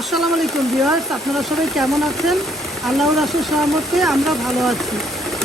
আসসালামু আলাইকুম ভিউয়ার্স, আপনারা সবাই কেমন আছেন? আল্লাহর রাসুল সহমতে আমরা ভালো আছি।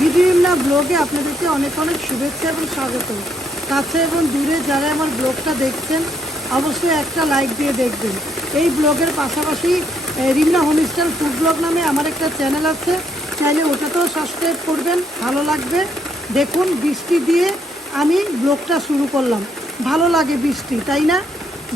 ভিডিওনা ব্লগে আপনাদেরকে অনেক অনেক শুভেচ্ছা এবং স্বাগত। কাছে এবং দূরে যারা আমার ব্লগটা দেখছেন, অবশ্যই একটা লাইক দিয়ে দেখবেন। এই ব্লগের পাশাপাশি রিমনা হোমস্টাইল ফুড ব্লগ নামে আমার একটা চ্যানেল আছে। চাইলে ওটাতেও সাবস্ক্রাইব করবেন, ভালো লাগবে। দেখুন, বৃষ্টি দিয়ে আমি ব্লগটা শুরু করলাম। ভালো লাগে বৃষ্টি, তাই না?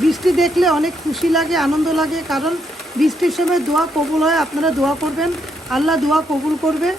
বৃষ্টি দেখলে অনেক খুশি লাগে, আনন্দ লাগে, কারণ বৃষ্টির সময় দোয়া কবুল হয়, আপনারা দোয়া করবেন, আল্লাহ দোয়া কবুল করবে।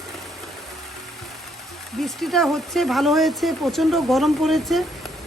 বৃষ্টিটা হচ্ছে, ভালো হয়েছে, প্রচণ্ড গরম পড়েছে,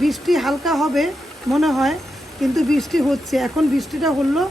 বৃষ্টি হালকা হবে মনে হয়, কিন্তু বৃষ্টি হচ্ছে। এখন বৃষ্টিটা হলো,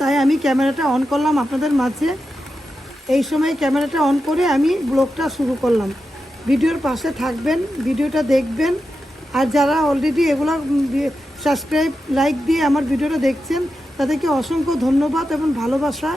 তাই আমি ক্যামেরাটা অন করলাম আপনাদের মাঝে। এই সময় ক্যামেরাটা অন করে আমি ব্লগটা শুরু করলাম। ভিডিওর পাশে থাকবেন, ভিডিওটা দেখবেন, আর যারা অলরেডি এগুলো সাবস্ক্রাইব, লাইক দিয়ে আমার ভিডিওটা দেখছেন, তাদেরকে অসংখ্য ধন্যবাদ এবং ভালোবাসা।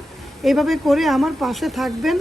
এভাবে করে আমার পাশে থাকবেন,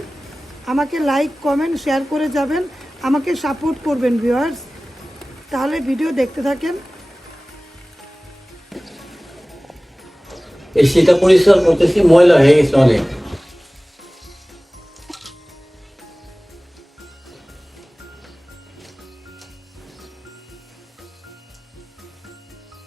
আমাকে লাইক, কমেন্ট, শেয়ার করে যাবেন, আমাকে সাপোর্ট করবেন, ভিউয়ার্স। তাহলে ভিডিও দেখতে থাকেন। এই সেটা পরিষ্কার করতেছি, ময়লা হয়ে গেছে অনেক।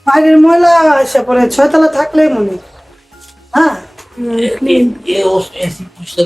বাইরের ময়লা এসে পরে ছয়তলা থাকলেই মনে হ্যাঁ।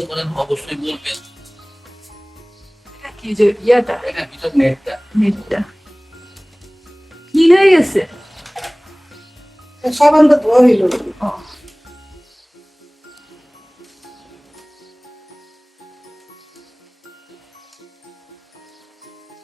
করেন অবশ্যই বলবেন। কি যে ইয়াটা? এটা ভিতর নেটটা। নেটটা। ক্লিন হয়ে গেছে? সাবান তো ধোয়া হইল। ও,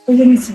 বুঝে নিছি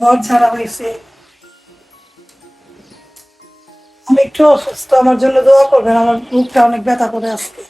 ঘর ছাড়া হয়েছে। আমি একটু অসুস্থ আমার জন্য দোয়া করবেন আমার বুকটা অনেক ব্যথা করে আসছে।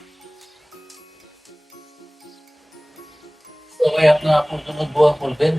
সবাই আপনার আপনার জন্য দোয়া করবেন।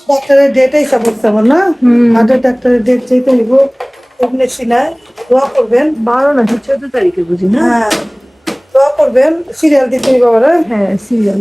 ডাক্তারের ডেটেই সাপোর্ট আমার না? হার্টের ডাক্তারের ডেট যেতে হইব প্রেগনেন্সি না দোয়া করবেন। বারো নাকি চোদ্দ তারিখে বুঝি না? হ্যাঁ দোয়া করবেন সিরিয়াল দিতে হইব হ্যাঁ? হ্যাঁ সিরিয়াল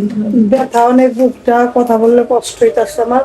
ব্যথা অনেক বুকটা কথা বললে কষ্ট হইতেছে আমার।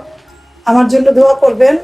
আমার জন্য দোয়া করবেন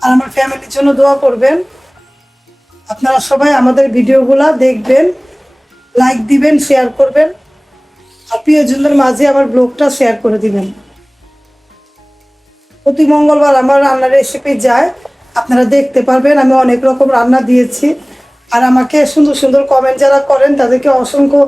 আর আমার ফ্যামিলির জন্য দোয়া করবেন। আপনারা সবাই আমাদের ভিডিওগুলা দেখবেন লাইক দিবেন শেয়ার করবেন। আর প্রিয়জনদের মাঝে আমার ব্লগটা শেয়ার করে দিবেন। প্রতি মঙ্গলবার আমার রান্নার রেসিপি যায়, আপনারা দেখতে পারবেন আমি অনেক রকম রান্না দিয়েছি। আর আমাকে সুন্দর সুন্দর কমেন্ট যারা করেন, তাদেরকে অসংখ্য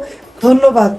ধন্যবাদ।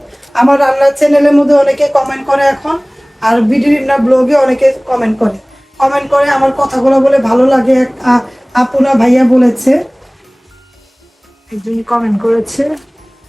আমার রান্নার চ্যানেলের মধ্যে অনেকে কমেন্ট করে এখন, আর ভিডিও না ব্লগে অনেকে কমেন্ট করে। কমেন্ট করে আমার কথাগুলো বলে ভালো লাগে। আপুরা ভাইয়া বলেছে একজন কমেন্ট করেছে।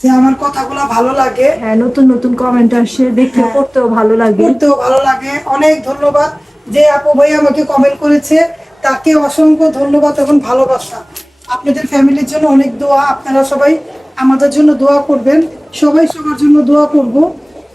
যে আমার কথাগুলো ভালো লাগে। হ্যাঁ নতুন নতুন কমেন্ট আসে দেখতে হ্যাঁ। পড়তেও ভালো লাগে। পড়তেও ভালো লাগে। অনেক ধন্যবাদ। যে আপু ভাই আমাকে কমেন্ট করেছে তাকে অসংখ্য ধন্যবাদ এবং ভালোবাসা। আপনাদের ফ্যামিলির জন্য অনেক দোয়া। আপনারা সবাই আমাদের জন্য দোয়া করবেন। সবাই সবার জন্য দোয়া করব।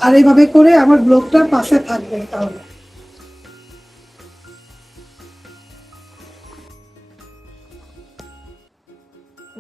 আর এইভাবে করে আমার ব্লগটার পাশে থাকবেন তাহলে।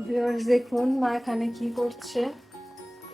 ভিউয়ার্স দেখুন, মা এখানে কি করছে?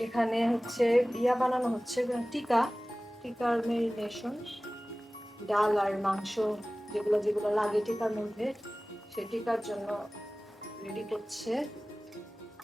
এখানে হচ্ছে ইয়া বানানো হচ্ছে, টিকা, টিকার মেরিনেশন ডাল আর মাংস যেগুলো যেগুলো লাগে টিকার মধ্যে, সে টিকার জন্য রেডি করছে।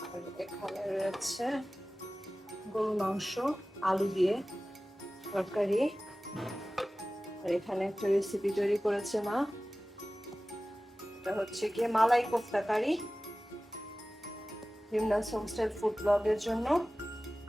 আর এখানে রয়েছে গরু মাংস, আলু দিয়ে তরকারি। আর এখানে একটা রেসিপি তৈরি করেছে মা। এটা হচ্ছে গিয়ে মালাই কোফতা কারি। হিমনাস হোমস্টাইল ফুড ব্লগের জন্য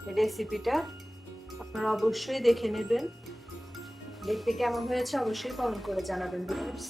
এই রেসিপিটা আপনারা অবশ্যই দেখে নেবেন। দেখতে কেমন হয়েছে অবশ্যই কমেন্ট করে জানাবেন ভিউয়ার্স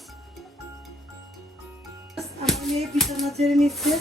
আমার মেয়ে বিছানা ছেড়ে নিচ্ছে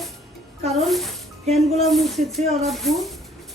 কারণ ফ্যানগুলো মুছেছে ওর আব্বু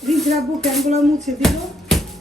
রিজের আব্বু ফ্যানগুলো মুছে দিল।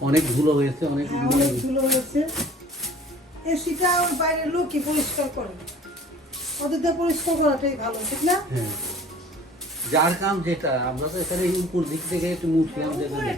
অনেক ধুলো হয়েছে অনেক হ্যাঁ, ধুলো অনেক ধুলো হয়েছে। এসিটা ওর বাইরের লোকই পরিষ্কার করে। ওদের দিয়ে পরিষ্কার করাটাই ভালো ঠিক না? হ্যাঁ। যার কাম যেটা আমরা তো এখানে উপর দিক থেকে একটু মুছলাম যেখানে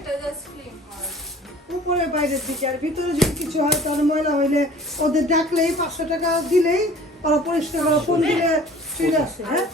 উপরে বাইরের দিকে আর ভিতরে যদি কিছু হয় তাহলে ময়লা হইলে ওদের ডাকলেই পাঁচশো টাকা দিলেই ওরা পরিষ্কার করা ফোন দিলে ফিরে আসে হ্যাঁ?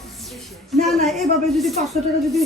না না এভাবে যদি পাঁচশো টাকা যদি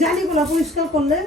জালিগুলা পরিষ্কার করলে?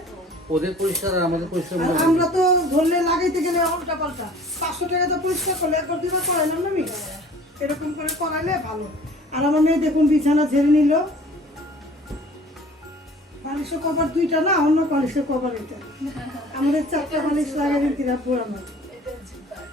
ওদের পরিষ্কার আর আমাদের পরিষ্কার আমরা তো ধরলে লাগাইতে গেলে উল্টা পাল্টা পাঁচশো টাকা তো পরিষ্কার করলে একবার দুবার করাইলাম না আমি? এরকম করে করাইলে ভালো। আর আমার মেয়ে দেখুন বিছানা ঝেড়ে নিল। বালিশের কভার দুইটা না, অন্য বালিশের কভার এটা। আমাদের চারটা বালিশ লাগাই দিরা পুরানো তার।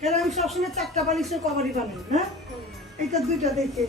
কেন আমি সবসময় চারটা বালিশের কভারই বানাই না এইটা দুইটা দেখে।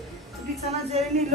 বিছানা জেরে নিল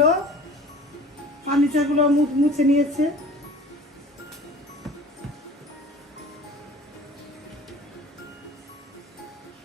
ফার্নিচারগুলো মুছে নিয়েছে।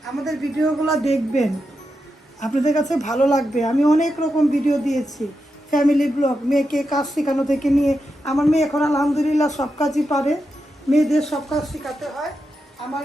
আমাদের ভিডিওগুলো দেখবেন। আপনাদের কাছে ভালো লাগবে। আমি অনেক রকম ভিডিও দিয়েছি। ফ্যামিলি ব্লগ, মেয়েকে কাজ শেখানো থেকে নিয়ে। আমার মেয়ে এখন আলহামদুলিল্লাহ সব কাজই পারে। মেয়েদের সব কাজ শেখাতে হয়। আমার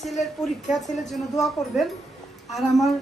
ছেলের পরীক্ষা, ছেলের জন্য দোয়া করবেন। আর আমার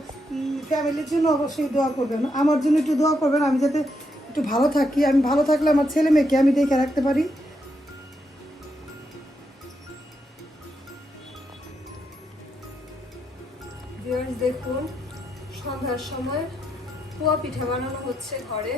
ফ্যামিলির জন্য অবশ্যই দোয়া করবেন। আমার জন্য একটু দোয়া করবেন, আমি যাতে একটু ভালো থাকি। আমি ভালো থাকলে আমার ছেলে মেয়েকে আমি দেখে রাখতে পারি। দেখুন, সন্ধ্যার সময় পোয়া পিঠা বানানো হচ্ছে ঘরে।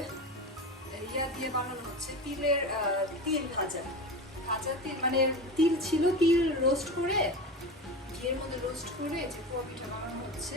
ইয়া দিয়ে বানানো হচ্ছে তিলের তিল ভাজা। ভাজা তিল মানে তিল ছিল, তিল রোস্ট করে, ঘিয়ের মধ্যে রোস্ট করে যে পোয়া পিঠা বানানো হচ্ছে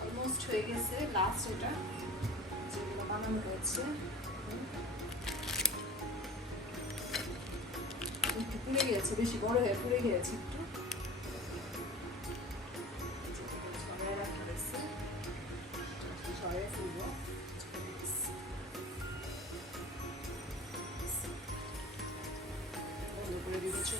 অলমোস্ট হয়ে গেছে লাস্ট এটা যেগুলো বানানো হচ্ছে একটু পুড়ে গিয়েছে বেশি বড় হয়ে, পুড়ে গিয়েছে একটু।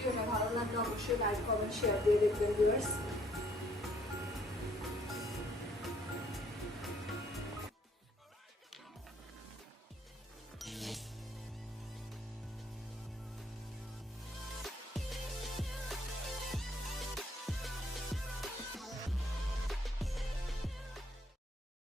আমাদের ভিডিওটা ভালো লাগলে অবশ্যই লাইক কমেন্ট শেয়ার দিয়ে দেখবেন ভিউয়ার্স